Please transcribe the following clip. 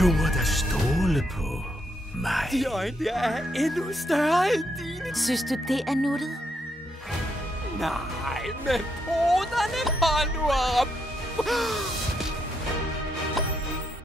Du må da stole på mig. De øjne der er endnu større end dine. Synes du, det er nuttet? Nej, men poderne,